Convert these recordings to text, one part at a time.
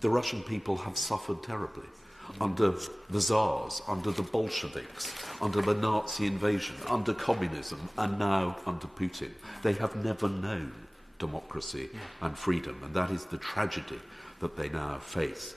the Russian people have suffered terribly under the Tsars, under the Bolsheviks, under the Nazi invasion, under communism, and now under Putin. They have never known democracy and freedom, and that is the tragedy that they now face.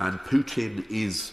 And Putin is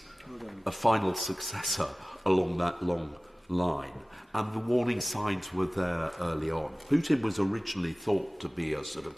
a final successor along that long line. And the warning signs were there early on. Putin was originally thought to be a sort of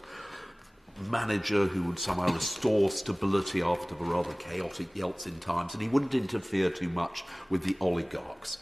manager who would somehow restore stability after the rather chaotic Yeltsin times, and he wouldn't interfere too much with the oligarchs.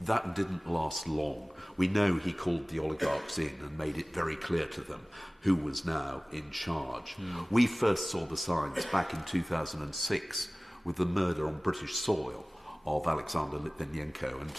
That didn't last long. We know he called the oligarchs in and made it very clear to them who was now in charge. Mm. We first saw the signs back in 2006 with the murder on British soil of Alexander Litvinenko. And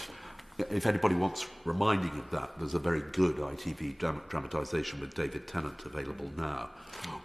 if anybody wants reminding of that, there's a very good ITV dram dramatisation with David Tennant available now.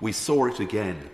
We saw it again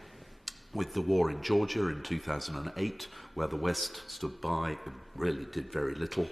with the war in Georgia in 2008, where the West stood by and really did very little.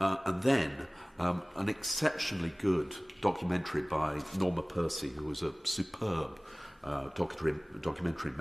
Uh, and then um, an exceptionally good documentary by Norma Percy, who was a superb uh, documentary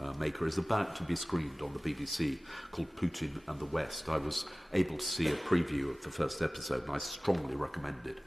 uh, maker, is about to be screened on the BBC called Putin and the West. I was able to see a preview of the first episode and I strongly recommend it.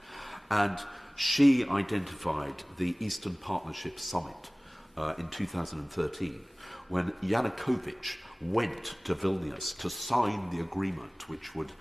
And she identified the Eastern Partnership Summit uh, in 2013 when Yanukovych went to Vilnius to sign the agreement which would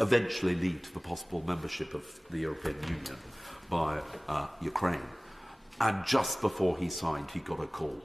eventually lead to the possible membership of the European Union by uh, Ukraine. And just before he signed, he got a call.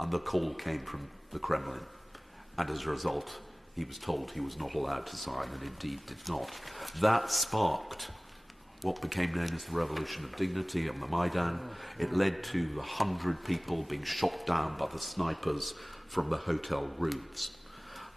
And the call came from the Kremlin. And as a result, he was told he was not allowed to sign and indeed did not. That sparked what became known as the Revolution of Dignity on the Maidan. It led to the hundred people being shot down by the snipers from the hotel roofs.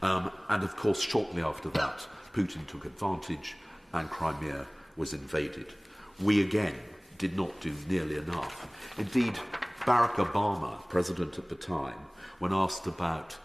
Um, and of course, shortly after that, Putin took advantage and Crimea was invaded. We again did not do nearly enough. Indeed, Barack Obama, president at the time, when asked about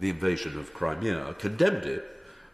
the invasion of Crimea, condemned it,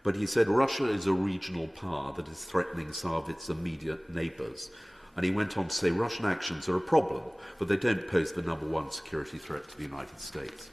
but he said Russia is a regional power that is threatening some of its immediate neighbors. And he went on to say Russian actions are a problem, but they don't pose the number one security threat to the United States.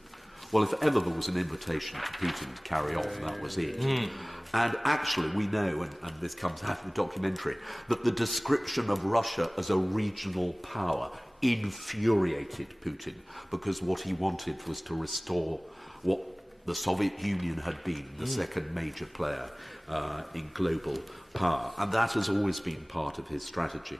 Well, if ever there was an invitation to Putin to carry off, that was it. Mm. And actually, we know, and, and this comes out of the documentary, that the description of Russia as a regional power infuriated Putin because what he wanted was to restore what the Soviet Union had been the mm. second major player uh, in global power. And that has always been part of his strategy.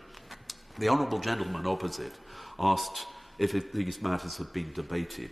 The honourable gentleman opposite asked if if these matters had been debated.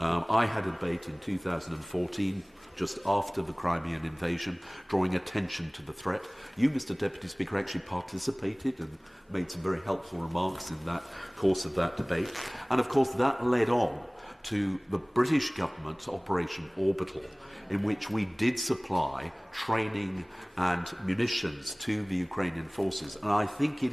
Um, I had a debate in 2014 just after the Crimean invasion, drawing attention to the threat. You, Mr Deputy Speaker, actually participated and made some very helpful remarks in that course of that debate. And of course, that led on to the British government's Operation Orbital, in which we did supply training and munitions to the Ukrainian forces. And I think it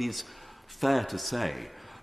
is fair to say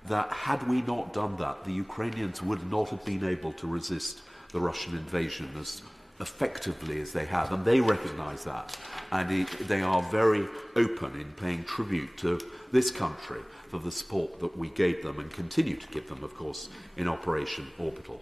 that had we not done that, the Ukrainians would not have been able to resist the Russian invasion as effectively as they have, and they recognize that. And it, they are very open in paying tribute to this country for the support that we gave them and continue to give them, of course, in Operation Orbital.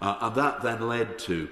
Uh, and that then led to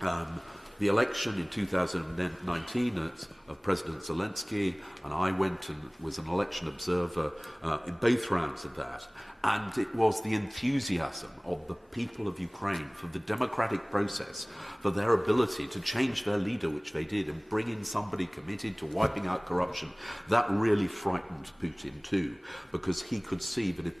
um, the election in 2019 of President Zelensky, and I went and was an election observer uh, in both rounds of that. And it was the enthusiasm of the people of Ukraine for the democratic process, for their ability to change their leader, which they did, and bring in somebody committed to wiping out corruption. That really frightened Putin too, because he could see that if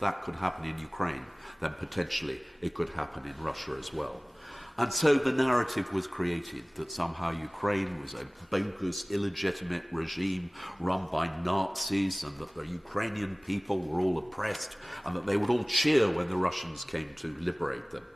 that could happen in Ukraine, then potentially it could happen in Russia as well. And so the narrative was created that somehow Ukraine was a bogus, illegitimate regime run by Nazis and that the Ukrainian people were all oppressed and that they would all cheer when the Russians came to liberate them.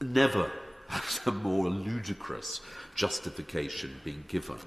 Never has a more ludicrous justification been given.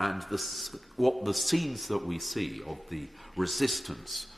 And this, what the scenes that we see of the resistance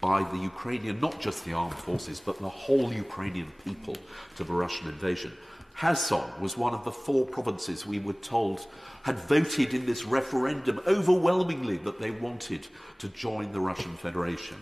by the Ukrainian, not just the armed forces, but the whole Ukrainian people to the Russian invasion. Kherson was one of the four provinces we were told had voted in this referendum overwhelmingly that they wanted to join the Russian Federation.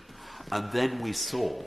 And then we saw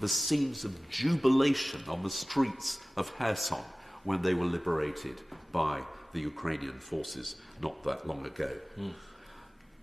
the scenes of jubilation on the streets of Kherson when they were liberated by the Ukrainian forces not that long ago. Mm.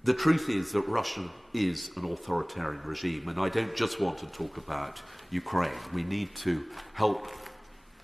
The truth is that Russia is an authoritarian regime, and I don't just want to talk about Ukraine. We need to help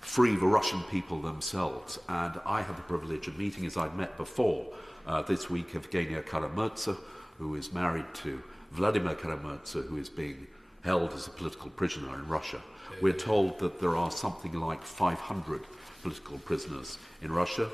free the Russian people themselves. And I have the privilege of meeting, as I've met before uh, this week, Evgenia Karamurza, who is married to Vladimir Karamurza, who is being held as a political prisoner in Russia. We're told that there are something like 500 political prisoners in Russia.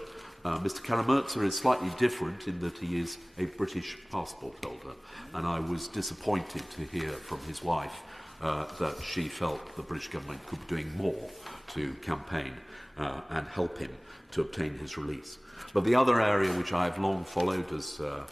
Uh, Mr. Karamerza is slightly different in that he is a British passport holder, and I was disappointed to hear from his wife uh, that she felt the British government could be doing more to campaign uh, and help him to obtain his release. But the other area which I have long followed, as uh,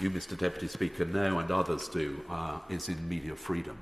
you, Mr. Deputy Speaker, know and others do, uh, is in media freedom.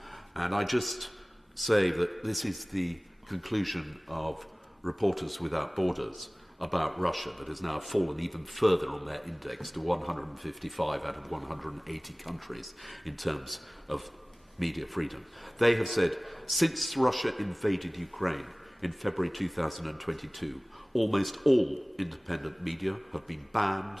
And I just say that this is the conclusion of Reporters Without Borders about Russia that has now fallen even further on their index to 155 out of 180 countries in terms of media freedom. They have said since Russia invaded Ukraine in February 2022, almost all independent media have been banned,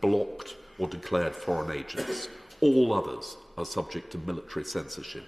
blocked, or declared foreign agents. All others are subject to military censorship.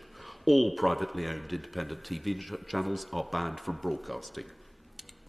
All privately owned independent TV channels are banned from broadcasting.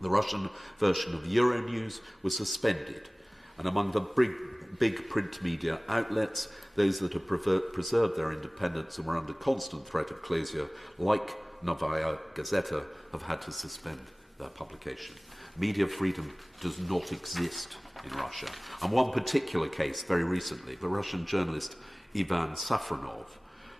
The Russian version of Euronews was suspended, and among the big, big print media outlets, those that have preserved their independence and were under constant threat of closure, like Novaya Gazeta, have had to suspend their publication. Media freedom does not exist in Russia. And one particular case very recently, the Russian journalist Ivan Safronov,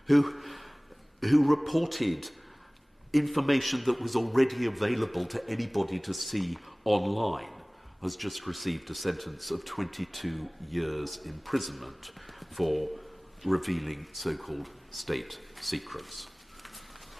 who, who reported information that was already available to anybody to see online has just received a sentence of 22 years imprisonment for revealing so-called state secrets.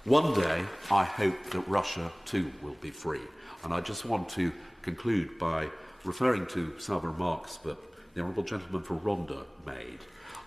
One day, I hope that Russia too will be free. And I just want to conclude by referring to some remarks that the Honourable Gentleman for Rhondda made.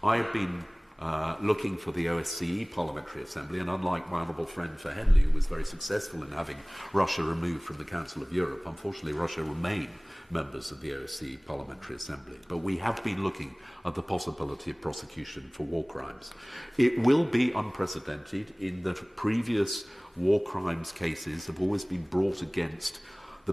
I have been uh, looking for the OSCE Parliamentary Assembly, and unlike my honourable friend for Henley, who was very successful in having Russia removed from the Council of Europe, unfortunately Russia remain members of the OSCE Parliamentary Assembly. But we have been looking at the possibility of prosecution for war crimes. It will be unprecedented in that previous war crimes cases have always been brought against the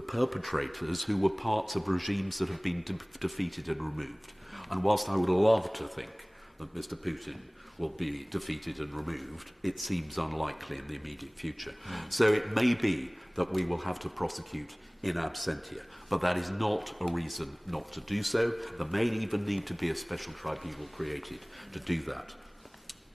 perpetrators who were parts of regimes that have been de defeated and removed. And whilst I would love to think that Mr. Putin will be defeated and removed, it seems unlikely in the immediate future. Mm. So it may be that we will have to prosecute in absentia, but that is not a reason not to do so. There may even need to be a special tribunal created to do that.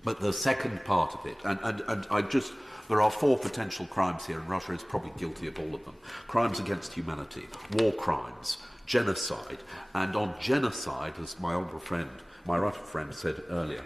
But the second part of it, and, and, and I just There are four potential crimes here, and Russia is probably guilty of all of them. Crimes against humanity, war crimes, genocide, and on genocide, as my old friend my right friend said earlier,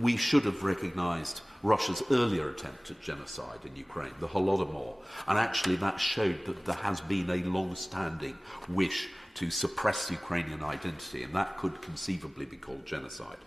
we should have recognised Russia's earlier attempt at genocide in Ukraine, the Holodomor. And actually, that showed that there has been a long standing wish to suppress Ukrainian identity, and that could conceivably be called genocide.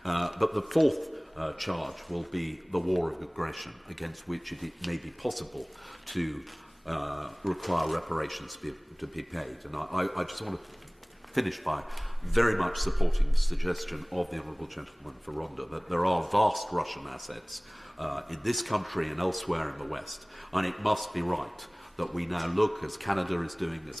Uh, but the fourth uh, charge will be the war of aggression, against which it, it may be possible to uh, require reparations to be, to be paid. And I, I, I just want to finish by very much supporting the suggestion of the Honourable Gentleman for Ronda that there are vast Russian assets uh, in this country and elsewhere in the West, and it must be right that we now look, as Canada is doing, as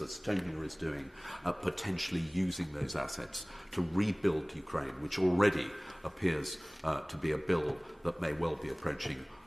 Estonia is doing, at potentially using those assets to rebuild Ukraine, which already appears uh, to be a bill that may well be approaching